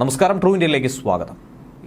നമസ്കാരം ട്രൂ ഇന്ത്യയിലേക്ക് സ്വാഗതം.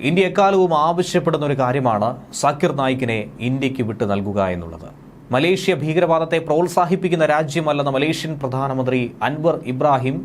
ഇന്ത്യ എക്കാലവും ആവശ്യപ്പെടുന്ന ഒരു കാര്യമാണ് സാക്കിർ നായിക്കിനെ ഇന്ത്യയ്ക്ക് വിട്ടു നൽകുക എന്നുള്ളത്. മലേഷ്യ ഭീകരവാദത്തെ പ്രോത്സാഹിപ്പിക്കുന്ന രാജ്യമല്ലെന്ന മലേഷ്യൻ പ്രധാനമന്ത്രി അൻവർ ഇബ്രാഹിം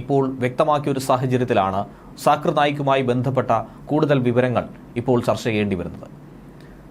ഇപ്പോൾ വ്യക്തമാക്കിയ ഒരു സാഹചര്യത്തിലാണ് സാക്കിർ നായിക്കുമായി ബന്ധപ്പെട്ട കൂടുതൽ വിവരങ്ങൾ ഇപ്പോൾ ചർച്ച ചെയ്യേണ്ടി വരുന്നത്.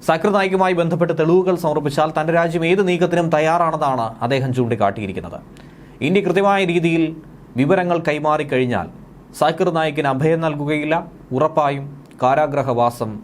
സാക്കിർ നായിക്കുമായി ബന്ധപ്പെട്ട് തെളിവുകൾ സമർപ്പിച്ചാൽ തന്റെ രാജ്യം ഏത് നീക്കത്തിനും തയ്യാറാണെന്നാണ് അദ്ദേഹം ചൂണ്ടിക്കാട്ടിയിരിക്കുന്നത്. ഇന്ത്യ കൃത്യമായ രീതിയിൽ വിവരങ്ങൾ കൈമാറിക്കഴിഞ്ഞാൽ സാക്കിർ നായിക്കിന് അഭയം നൽകുകയില്ല. ഉറപ്പായും കാരാഗ്രഹവാസം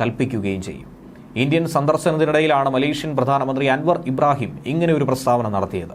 കൽപ്പിക്കുകയും ചെയ്യും. ഇന്ത്യൻ സന്ദർശനത്തിനിടയിലാണ് മലേഷ്യൻ പ്രധാനമന്ത്രി അൻവർ ഇബ്രാഹിം ഇങ്ങനെ ഒരു പ്രസ്താവന നടത്തിയത്.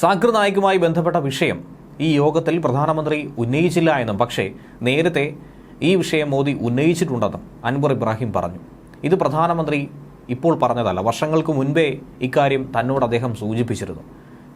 സാക്കിർ നായിക്കുമായി ബന്ധപ്പെട്ട വിഷയം ഈ യോഗത്തിൽ പ്രധാനമന്ത്രി ഉന്നയിച്ചില്ല എന്നും പക്ഷേ നേരത്തെ ഈ വിഷയം മോദി ഉന്നയിച്ചിട്ടുണ്ടെന്നും അൻവർ ഇബ്രാഹിം പറഞ്ഞു. ഇത് പ്രധാനമന്ത്രി ഇപ്പോൾ പറഞ്ഞതല്ല. വർഷങ്ങൾക്ക് മുൻപേ ഇക്കാര്യം തന്നോട് അദ്ദേഹം സൂചിപ്പിച്ചിരുന്നു.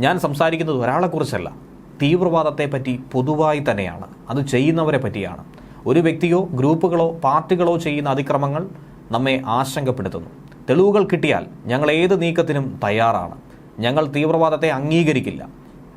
ഞാൻ സംസാരിക്കുന്നത് ഒരാളെക്കുറിച്ചല്ല. തീവ്രവാദത്തെ പറ്റി പൊതുവായി തന്നെയാണ്. അത് ചെയ്യുന്നവരെ പറ്റിയാണ്. ഒരു വ്യക്തിയോ ഗ്രൂപ്പുകളോ പാർട്ടികളോ ചെയ്യുന്ന അതിക്രമങ്ങൾ നമ്മെ ആശങ്കപ്പെടുത്തുന്നു. തെളിവുകൾ കിട്ടിയാൽ ഞങ്ങൾ ഏത് നീക്കത്തിനും തയ്യാറാണ്. ഞങ്ങൾ തീവ്രവാദത്തെ അംഗീകരിക്കില്ല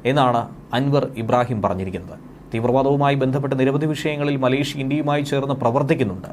എന്നാണ് അൻവർ ഇബ്രാഹിം പറഞ്ഞിരിക്കുന്നത്. തീവ്രവാദവുമായി ബന്ധപ്പെട്ട നിരവധി വിഷയങ്ങളിൽ മലേഷ്യ ഇന്ത്യയുമായി ചേർന്ന് പ്രവർത്തിക്കുന്നുണ്ട്.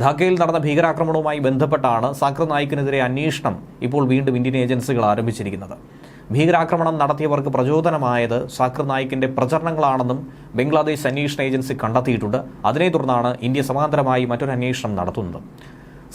ധാക്കയിൽ നടന്ന ഭീകരാക്രമണവുമായി ബന്ധപ്പെട്ടാണ് സാക്ര നായിക്കിനെതിരെ അന്വേഷണം ഇപ്പോൾ വീണ്ടും ഇന്ത്യൻ ഏജൻസികൾ ആരംഭിച്ചിരിക്കുന്നത്. ഭീകരാക്രമണം നടത്തിയവർക്ക് പ്രചോദനമായത് സാക്കർ നായിക്കിന്റെ പ്രചരണങ്ങളാണെന്നും ബംഗ്ലാദേശ് അന്വേഷണ ഏജൻസി കണ്ടെത്തിയിട്ടുണ്ട്. അതിനെ തുടർന്നാണ് ഇന്ത്യ സമാന്തരമായി മറ്റൊരു അന്വേഷണം നടത്തുന്നത്.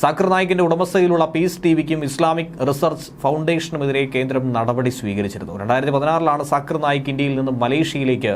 സാക്കിർ നായിക്കിന്റെ ഉടമസ്ഥയിലുള്ള പീസ് ടിവിക്കും ഇസ്ലാമിക് റിസർച്ച് ഫൗണ്ടേഷനുമെതിരെ കേന്ദ്രം നടപടി സ്വീകരിച്ചിരുന്നു. രണ്ടായിരത്തി പതിനാറിലാണ് സാക്കിർ നായിക് ഇന്ത്യയിൽ നിന്നും മലേഷ്യയിലേക്ക്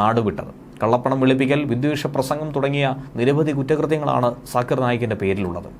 നാടുവിട്ടത്. കള്ളപ്പണം വെളുപ്പിക്കൽ വിദ്വേഷ പ്രസംഗം തുടങ്ങിയ നിരവധി കുറ്റകൃത്യങ്ങളാണ് സാക്കിർ നായിക്കിന്റെ പേരിലുള്ളത്.